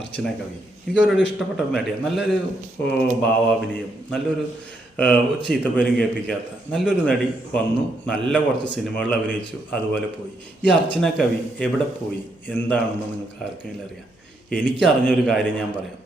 അർച്ചന കവി എനിക്ക് അവരോട് ഇഷ്ടപ്പെട്ട ഒരു നടിയാണ്. നല്ലൊരു ഭാവാഭിനയം നല്ലൊരു ചീത്ത പേരും കേൾപ്പിക്കാത്ത നല്ലൊരു നടി വന്നു. നല്ല കുറച്ച് സിനിമകളിൽ അഭിനയിച്ചു. അതുപോലെ പോയി. ഈ അർച്ചന കവി എവിടെ പോയി? എന്താണെന്ന് നിങ്ങൾക്ക് ആർക്കെങ്കിലും അറിയാം? എനിക്കറിഞ്ഞൊരു കാര്യം ഞാൻ പറയാം.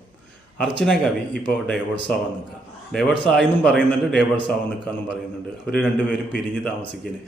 അർച്ചന കവി ഇപ്പോൾ ഡൈവേഴ്സ് ആവാൻ നിൽക്കുക. ഡൈവേഴ്സ് ആയെന്നും പറയുന്നുണ്ട് ഡൈവേഴ്സ് ആവാൻ നിൽക്കുക എന്നും പറയുന്നുണ്ട്. അവർ രണ്ടുപേരും പിരിഞ്ഞ് താമസിക്കുന്നത്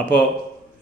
അപ്പോൾ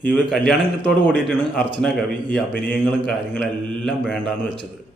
ഈ ഇവർ കല്യാണത്തോട് കൂടിയിട്ടാണ് അർച്ചന കവി ഈ അഭിനയങ്ങളും കാര്യങ്ങളെല്ലാം വേണ്ടാന്ന് വെച്ചത്.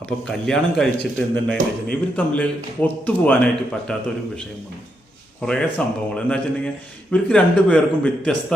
അപ്പോൾ കല്യാണം കഴിച്ചിട്ട് എന്തുണ്ടായെന്ന് വെച്ചാൽ ഇവർ തമ്മിൽ ഒത്തുപോകാനായിട്ട് പറ്റാത്തൊരു വിഷയം വന്നു. കുറേ സംഭവങ്ങൾ. എന്താ വെച്ചിട്ടുണ്ടെങ്കിൽ ഇവർക്ക് രണ്ടു പേർക്കും വ്യത്യസ്ത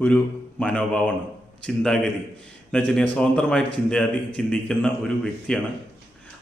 ഒരു മനോഭാവമാണ്. ചിന്താഗതി. എന്ന് വെച്ചിട്ടുണ്ടെങ്കിൽ സ്വതന്ത്രമായി ചിന്താതി ചിന്തിക്കുന്ന ഒരു വ്യക്തിയാണ്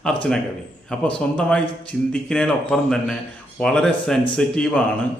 അർച്ചന കവി. അപ്പോൾ സ്വന്തമായി ചിന്തിക്കുന്നതിനൊപ്പം തന്നെ വളരെ സെൻസിറ്റീവാണ്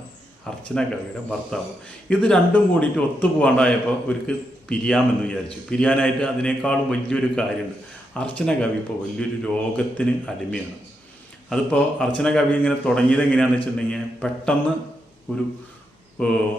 അർച്ചന കവിയുടെ ഭർത്താവ്. ഇത് രണ്ടും കൂടിയിട്ട് ഒത്തുപോകാണ്ടായപ്പോൾ ഇവർക്ക് പിരിയാമെന്ന് വിചാരിച്ചു. പിരിയാനായിട്ട് അതിനേക്കാളും വലിയൊരു കാര്യമുണ്ട്. അർച്ചന കവി ഇപ്പോൾ വലിയൊരു രോഗത്തിന് അടിമയാണ്. അതിപ്പോൾ അർച്ചന കവി ഇങ്ങനെ തുടങ്ങിയത് എങ്ങനെയാണെന്ന് വെച്ചിട്ടുണ്ടെങ്കിൽ പെട്ടെന്ന് ഒരു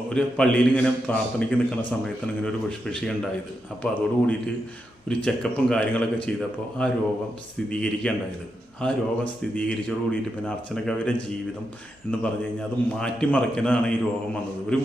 ഒരു പള്ളിയിൽ ഇങ്ങനെ പ്രാർത്ഥനയ്ക്ക് നിൽക്കുന്ന സമയത്താണ് ഇങ്ങനെ ഒരു വിഷ- വിഷയം ഉണ്ടായത്. അപ്പോൾ അതോട് കൂടിയിട്ട് ഒരു ചെക്കപ്പും കാര്യങ്ങളൊക്കെ ചെയ്തപ്പോൾ ആ രോഗം സ്ഥിരീകരിക്കുകയുണ്ടായത് ആ രോഗം സ്ഥിരീകരിച്ചതോട് കൂടിയിട്ട് പിന്നെ അർച്ചന കവിയുടെ ജീവിതം എന്ന് പറഞ്ഞു കഴിഞ്ഞാൽ അത് മാറ്റിമറിക്കുന്നതാണ് ഈ രോഗം വന്നത്. ഒരു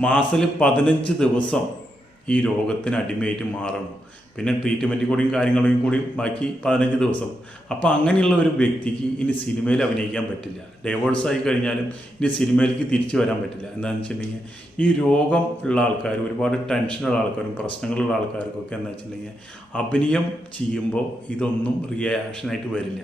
മാസത്തിൽ പതിനഞ്ച് ദിവസം ഈ രോഗത്തിന് അടിമയായിട്ട് മാറണം. പിന്നെ ട്രീറ്റ്മെന്റ് കൂടിയും കാര്യങ്ങളും കൂടി ബാക്കി പതിനഞ്ച് ദിവസം. അപ്പോൾ അങ്ങനെയുള്ള ഒരു വ്യക്തിക്ക് ഇനി സിനിമയിൽ അഭിനയിക്കാൻ പറ്റില്ല. ഡൈവേഴ്സ് ആയി കഴിഞ്ഞാലും ഇനി സിനിമയിലേക്ക് തിരിച്ചു വരാൻ പറ്റില്ല. എന്താണെന്ന് വെച്ചിട്ടുണ്ടെങ്കിൽ ഈ രോഗം ഉള്ള ആൾക്കാർ ഒരുപാട് ടെൻഷനുള്ള ആൾക്കാരും പ്രശ്നങ്ങളുള്ള ആൾക്കാർക്കൊക്കെ എന്താ വെച്ചിട്ടുണ്ടെങ്കിൽ അഭിനയം ചെയ്യുമ്പോൾ ഇതൊന്നും റിയാക്ഷനായിട്ട് വരില്ല.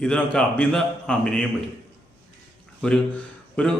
ഇതിനൊക്കെ അഭിന അഭിനയം വരും. ഒരു ഒരു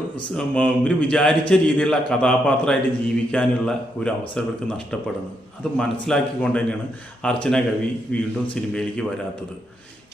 ഒരു വിചാരിച്ച രീതിയിലുള്ള കഥാപാത്രമായിട്ട് ജീവിക്കാനുള്ള ഒരു അവസരം ഇവർക്ക് നഷ്ടപ്പെടുന്നു. അത് മനസ്സിലാക്കിക്കൊണ്ട് തന്നെയാണ് അർച്ചന കവി വീണ്ടും സിനിമയിലേക്ക് വരാത്തത്.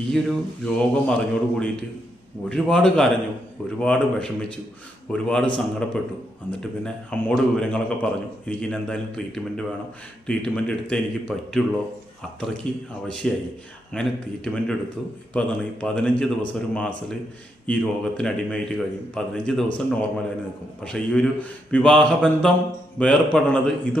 ഈ ഒരു യോഗം അറിഞ്ഞോട് കൂടിയിട്ട് ഒരുപാട് കരഞ്ഞു ഒരുപാട് വിഷമിച്ചു ഒരുപാട് സങ്കടപ്പെട്ടു. എന്നിട്ട് പിന്നെ അമ്മോട് വിവരങ്ങളൊക്കെ പറഞ്ഞു എനിക്കിനി എന്തായാലും ട്രീറ്റ്മെന്റ് വേണം. ട്രീറ്റ്മെന്റ് എടുത്തേ എനിക്ക് പറ്റുള്ളൂ. അത്രയ്ക്ക് ആവശ്യമായി അങ്ങനെ ട്രീറ്റ്മെന്റ് എടുത്തു. ഇപ്പോൾ അതാണ് ഈ പതിനഞ്ച് ദിവസം ഒരു മാസത്തിൽ ഈ രോഗത്തിന് അടിമയായിട്ട് കഴിയും. പതിനഞ്ച് ദിവസം നോർമലായി നിൽക്കും. പക്ഷേ ഈ ഒരു വിവാഹബന്ധം വേർപ്പെടണത് ഇത്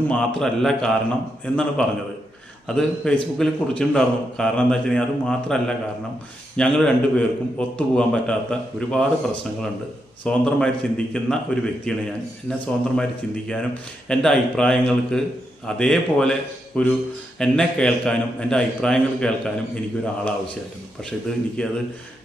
മാത്രമല്ല കാരണം എന്നാണ് പറഞ്ഞത്. അത് ഫേസ്ബുക്കിൽ കുറിച്ചിട്ടുണ്ടായിരുന്നു. കാരണം എന്താ വെച്ചാൽ അത് മാത്രമല്ല കാരണം ഞങ്ങൾ രണ്ടുപേർക്കും ഒത്തുപോകാൻ പറ്റാത്ത ഒരുപാട് പ്രശ്നങ്ങളുണ്ട്. സ്വതന്ത്രമായിട്ട് ചിന്തിക്കുന്ന ഒരു വ്യക്തിയാണ് ഞാൻ. എന്നെ സ്വതന്ത്രമായിട്ട് ചിന്തിക്കാനും എന്റെ അഭിപ്രായങ്ങൾക്ക് അതേപോലെ ഒരു എന്നെ കേൾക്കാനും എന്റെ അഭിപ്രായങ്ങൾ കേൾക്കാനും എനിക്കൊരാൾ ആവശ്യമായിരുന്നു പക്ഷേ ഇത് എനിക്ക് അത്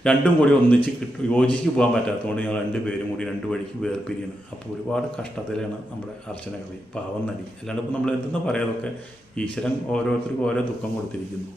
രണ്ടും കൂടി ഒന്നിച്ച് കിട്ടും യോജിച്ച് പോകാൻ പറ്റാത്തതുകൊണ്ട് ഞങ്ങൾ രണ്ട് പേരും കൂടി രണ്ട് വഴിക്ക് വേർപിരിയാണ്. അപ്പോൾ ഒരുപാട് കഷ്ടത്തിലാണ് നമ്മുടെ അർച്ചന കവി പാവം നടി. അല്ലാണ്ട് ഇപ്പോൾ നമ്മൾ എന്തെന്ന് പറയാതൊക്കെ ഈശ്വരൻ ഓരോരുത്തർക്കും ഓരോ ദുഃഖം കൊടുത്തിരിക്കുന്നു.